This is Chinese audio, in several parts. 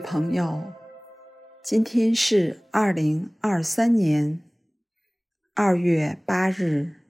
朋友，今天是二零二三年二月八日，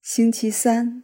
星期三。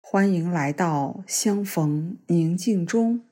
欢迎来到相逢宁静中，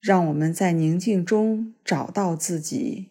让我们在宁静中找到自己，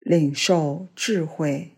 领受智慧。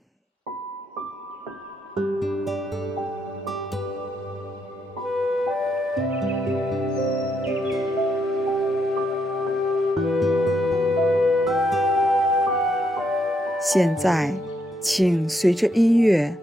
现在，请随着音乐，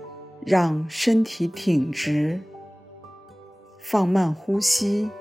让身体挺直，放慢呼吸，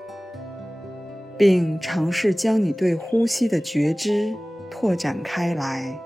并尝试将你对呼吸的觉知拓展开来。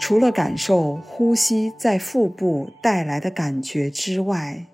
除了感受呼吸在腹部带来的感觉之外，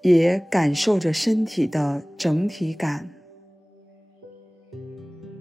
也感受着身体的整体感。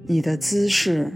你的姿势，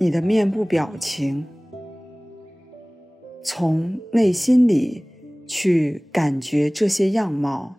你的面部表情，从内心里去感觉这些样貌。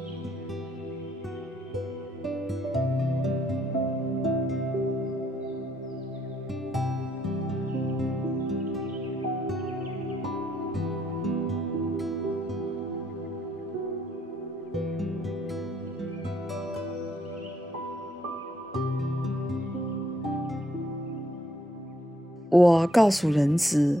我告诉仁慈，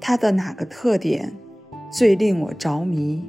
他的哪个特点最令我着迷，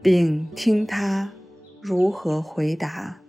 并听他如何回答。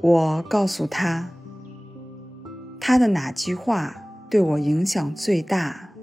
我告诉他，他的哪句话对我影响最大，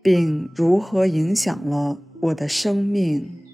并如何影响了我的生命。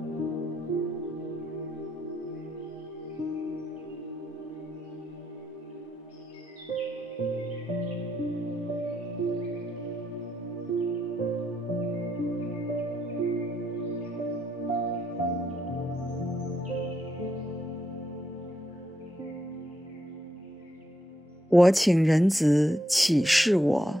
我请人子启示我，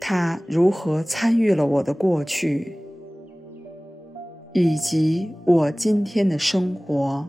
他如何参与了我的过去，以及我今天的生活。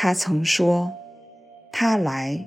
他曾说：“他来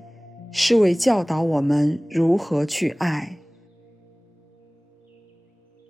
是为教导我们如何去爱。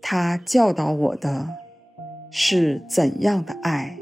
他教导我的是怎样的爱。”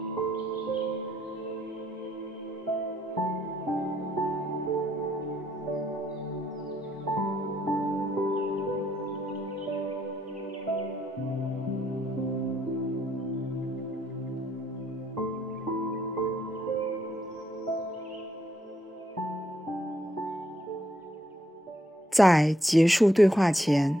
在结束对话前，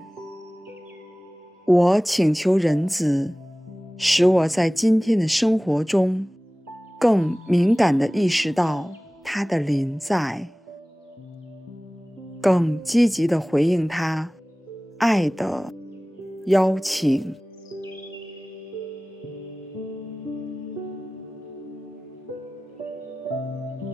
我请求仁子使我在今天的生活中更敏感地意识到他的临在，更积极地回应他爱的邀请。